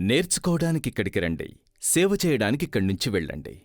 నేర్చుకోవడానికి ఇక్కడికి రండి సేవ చేయడానికి ఇక్కడి నుంచి వెళ్ళండి.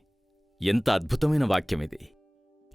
ఎంత అద్భుతమైన వాక్యమిది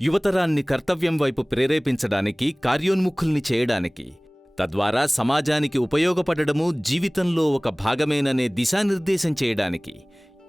యువతరాన్ని కర్తవ్యం వైపు ప్రేరేపించడానికి కార్యోన్ముఖుల్ని చేయడానికి తద్వారా సమాజానికి ఉపయోగపడడము జీవితంలో ఒక భాగమేననే దిశానిర్దేశం చేయడానికి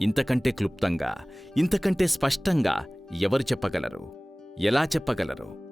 ఇంతకంటే క్లుప్తంగా ఇంతకంటే స్పష్టంగా ఎవరు చెప్పగలరు? ఎలా చెప్పగలరు?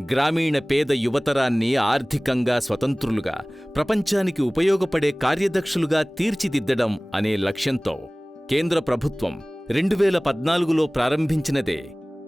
గ్రామీణ పేద యువతరాన్ని ఆర్థికంగా స్వతంత్రులుగా ప్రపంచానికి ఉపయోగపడే కార్యదక్షులుగా తీర్చిదిద్దడం అనే లక్ష్యంతో కేంద్ర ప్రభుత్వం రెండు వేల పద్నాలుగులో ప్రారంభించినదే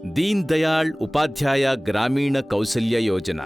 దీన్ దయాళ్ ఉపాధ్యాయ గ్రామీణ కౌశల్య యోజన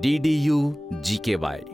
డిడియు జీకేవాయ్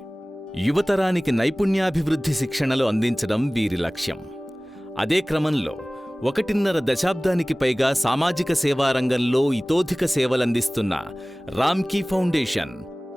యువతరానికి నైపుణ్యాభివృద్ధి శిక్షణలు అందించడం వీరి లక్ష్యం. అదే క్రమంలో ఒకటిన్నర దశాబ్దానికి పైగా సామాజిక సేవా రంగంలో ఇతోధిక సేవలందిస్తున్న రామ్కీ ఫౌండేషన్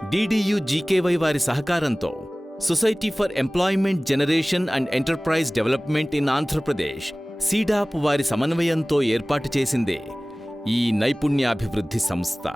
డిడియు జీకేవై వారి సహకారంతో society for employment generation and enterprise development in Andhra Pradesh SEEDAP వారి సమన్వయంతో ఏర్పాటు చేసిందే ఈ నైపుణ్యాభివృద్ధి సంస్థ.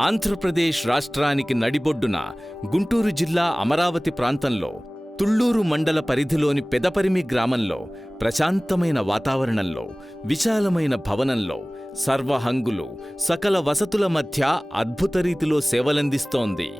ఆంధ్రప్రదేశ్ రాష్ట్రానికి నడిబొడ్డున గుంటూరు జిల్లా అమరావతి ప్రాంతంలో తుళ్ళూరు మండల పరిధిలోని పెదపరిమి గ్రామంలో ప్రశాంతమైన వాతావరణంలో విశాలమైన భవనంలో సర్వహంగులు సకల వసతుల మధ్య అద్భుత రీతిలో సేవలందిస్తోంది.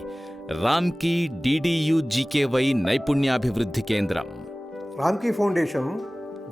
రామ్కీ డిడియు జీకేవై నైపుణ్యాభివృద్ధి కేంద్రం. రామ్కీ ఫౌండేషన్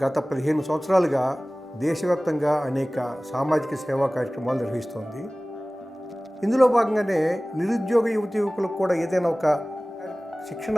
గత పదిహేను సంవత్సరాలుగా దేశవ్యాప్తంగా అనేక సామాజిక సేవా కార్యక్రమాలు నిర్వహిస్తోంది. ఇందులో భాగంగానే నిరుద్యోగ యువతి యువకులకు కూడా ఏదైనా ఒక శిక్షణ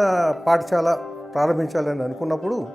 పాఠశాల ప్రారంభించాలని అనుకున్నప్పుడు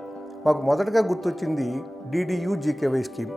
మాకు మొదటగా గుర్తొచ్చింది DDU GKY scheme.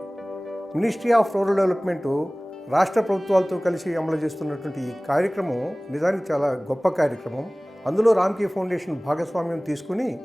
Ministry of rural development రాష్ట్ర ప్రభుత్వాలతో కలిసి అమలు చేస్తున్నటువంటి ఈ కార్యక్రమం నిజానికి చాలా గొప్ప కార్యక్రమం. అందులో రామ్కీ ఫౌండేషన్ భాగస్వామ్యం తీసుకుని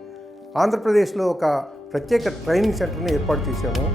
ఆంధ్రప్రదేశ్లో ఒక ప్రత్యేక ట్రైనింగ్ సెంటర్ని ఏర్పాటు చేశాము.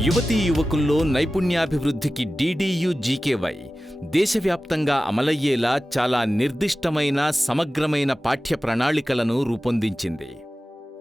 యువతీ యువకుల్లో నైపుణ్యాభివృద్ధికి డీడీయూ జీకేవై దేశవ్యాప్తంగా అమలయ్యేలా చాలా నిర్దిష్టమైన సమగ్రమైన పాఠ్య ప్రణాళికలను రూపొందించింది.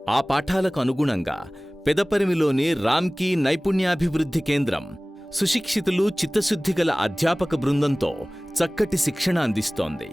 ఆ పాఠాలకు అనుగుణంగా పెదపరిమిలోని రామ్కీ నైపుణ్యాభివృద్ధి కేంద్రం సుశిక్షితులు చిత్తశుద్ధిగల అధ్యాపక బృందంతో చక్కటి శిక్షణ అందిస్తోంది.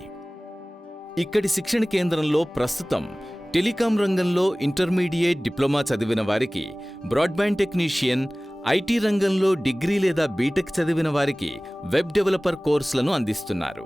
ఇక్కడి శిక్షణ కేంద్రంలో ప్రస్తుతం టెలికాం రంగంలో ఇంటర్మీడియేట్ డిప్లొమా చదివిన వారికి బ్రాడ్బ్యాండ్ టెక్నీషియన్ ఐటీ రంగంలో డిగ్రీ లేదా బీటెక్ చదివిన వారికి వెబ్ డెవలపర్ కోర్సులను అందిస్తున్నారు.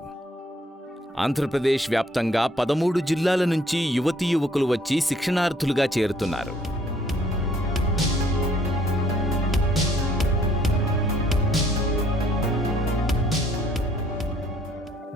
ఆంధ్రప్రదేశ్ వ్యాప్తంగా పదమూడు జిల్లాల నుంచి యువతీ యువకులు వచ్చి శిక్షణార్థులుగా చేరుతున్నారు.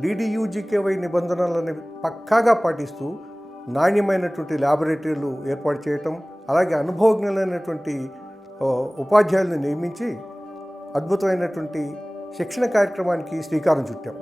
డిడియూజీకేవై నిబంధనలను పక్కాగా పాటిస్తూ నాణ్యమైనటువంటి ల్యాబొరేటరీలు ఏర్పాటు చేయటం అలాగే అనుభవజ్ఞులైనటువంటి ఉపాధ్యాయులను నియమించి అద్భుతమైనటువంటి శిక్షణ కార్యక్రమానికి శ్రీకారం చుట్టాం.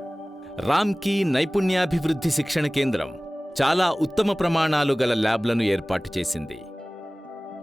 రామ్కీ నైపుణ్యాభివృద్ధి శిక్షణ కేంద్రం చాలా ఉత్తమ ప్రమాణాలు గల ల్యాబ్లను ఏర్పాటు చేసింది.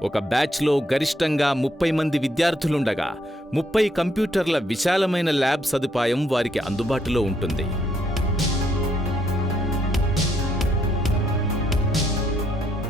ఒక బ్యాచ్లో గరిష్టంగా ముప్పై మంది విద్యార్థులుండగా ముప్పై కంప్యూటర్ల విశాలమైన ల్యాబ్ సదుపాయం వారికి అందుబాటులో ఉంటుంది.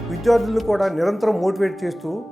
విద్యార్థులను కూడా నిరంతరం మోటివేట్ చేస్తూ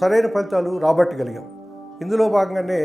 సరైన ఫలితాలు రాబట్టగలిగాం ఇందులో భాగంగానే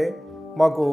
మాకు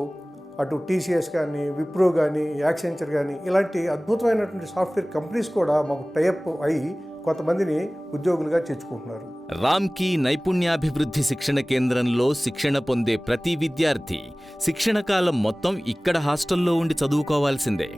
అటు టీసీఎస్ కానీ విప్రో కానీ యాక్సెంచర్ కానీ ఇలాంటి అద్భుతమైనటువంటి సాఫ్ట్వేర్ కంపెనీస్ కూడా మాకు టైఅప్ అయి కొంతమందిని ఉద్యోగులుగా చేర్చుకుంటున్నారు. రామ్కి నైపుణ్యాభివృద్ధి శిక్షణ కేంద్రంలో శిక్షణ పొందే ప్రతి విద్యార్థి శిక్షణ కాలం మొత్తం ఇక్కడ హాస్టల్లో ఉండి చదువుకోవాల్సిందే.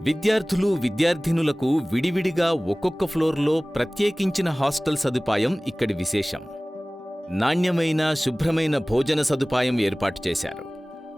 విద్యార్థులు విద్యార్థినులకు విడివిడిగా ఒక్కొక్క ఫ్లోర్లో ప్రత్యేకించిన హాస్టల్ సదుపాయం ఇక్కడి విశేషం. నాణ్యమైన శుభ్రమైన భోజన సదుపాయం ఏర్పాటు చేశారు.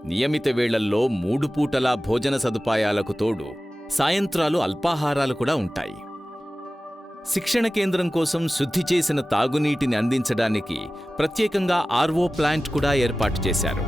నియమిత వేళల్లో మూడు పూటలా భోజన సదుపాయాలకు తోడు సాయంత్రాలు అల్పాహారాలు కూడా ఉంటాయి. శిక్షణ కేంద్రం కోసం శుద్ధి చేసిన తాగునీటిని అందించడానికి ప్రత్యేకంగా ఆర్వో ప్లాంట్ కూడా ఏర్పాటు చేశారు.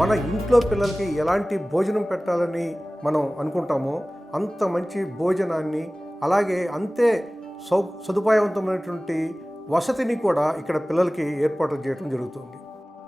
మన ఇంట్లో పిల్లలకి ఎలాంటి భోజనం పెట్టాలని మనం అనుకుంటామో అంత మంచి భోజనాన్ని అలాగే అంతే సౌ సదుపాయవంతమైనటువంటి వసతిని కూడా ఇక్కడ పిల్లలకి ఏర్పాటు చేయడం జరుగుతుంది.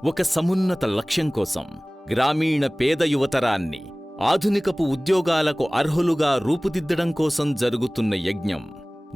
ఒక సమున్నత లక్ష్యం కోసం గ్రామీణ పేద యువతరాన్ని ఆధునికపు ఉద్యోగాలకు అర్హులుగా రూపుదిద్దడం కోసం జరుగుతున్న యజ్ఞం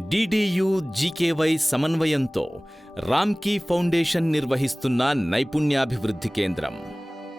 డిడియు జీకేవై సమన్వయంతో రామ్కీ ఫౌండేషన్ నిర్వహిస్తున్న నైపుణ్యాభివృద్ధి కేంద్రం.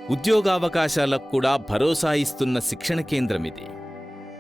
ఉద్యోగావకాశాలకు కూడా భరోసా ఇస్తున్న శిక్షణ కేంద్రం ఇది.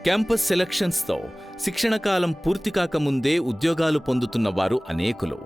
క్యాంపస్ సెలక్షన్స్తో శిక్షణ కాలం పూర్తి కాకముందే ఉద్యోగాలు పొందుతున్న వారు అనేకులు.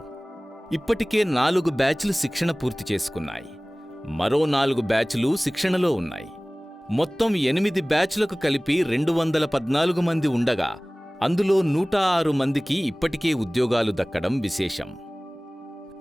ఇప్పటికే నాలుగు బ్యాచ్లు శిక్షణ పూర్తి చేసుకున్నాయి. మరో నాలుగు బ్యాచ్లు శిక్షణలో ఉన్నాయి. మొత్తం ఎనిమిది బ్యాచ్లకు కలిపి రెండు వందల పద్నాలుగు మంది ఉండగా అందులో నూట ఆరు మందికి ఇప్పటికే ఉద్యోగాలు దక్కడం విశేషం.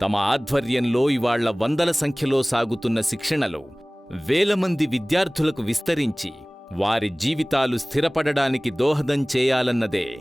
తమ ఆధ్వర్యంలో ఇవాళ్ళ వందల సంఖ్యలో సాగుతున్న శిక్షణలో వేల మంది విద్యార్థులకు విస్తరించి వారి జీవితాలు స్థిరపడడానికి దోహదం చేయాలన్నదే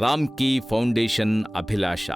రామ్కీ ఫౌండేషన్ అభిలాష.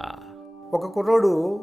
ఒక కుర్రోడు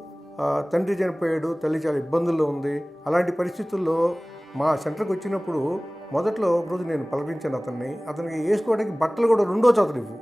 తండ్రి చనిపోయాడు తల్లి చాలా ఇబ్బందుల్లో ఉంది. అలాంటి పరిస్థితుల్లో మా సెంటర్కి వచ్చినప్పుడు మొదట్లో ఒకరోజు నేను పలకరించాను అతన్ని. అతనికి వేసుకోవడానికి బట్టలు కూడా రెండో చదువు ఇవ్వు.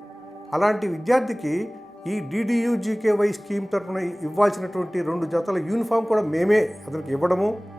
అలాంటి విద్యార్థికి ఈ డిడియుజీకేవై స్కీమ్ తరఫున ఇవ్వాల్సినటువంటి రెండు జతల యూనిఫామ్ కూడా మేమే అతనికి ఇవ్వడము.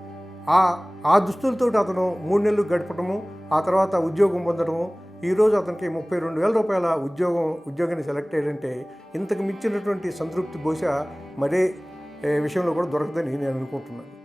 ఆ ఆ దుస్తులతో అతను మూడు నెలలు గడపడము ఆ తర్వాత ఉద్యోగం పొందడము ఈరోజు అతనికి ముప్పై రెండు వేల రూపాయల ఉద్యోగం ఉద్యోగాన్ని సెలెక్ట్ అయ్యాడంటే ఇంతకు మించినటువంటి సంతృప్తి బహుశా మరే విషయంలో కూడా దొరకదని నేను అనుకుంటున్నాను.